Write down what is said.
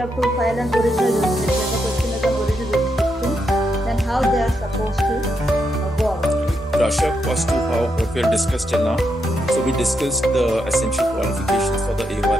up to file an original unit if the question is an original unit then how they are supposed to go about Russia was to how what we have discussed till now. So we discussed the essential qualifications for the A1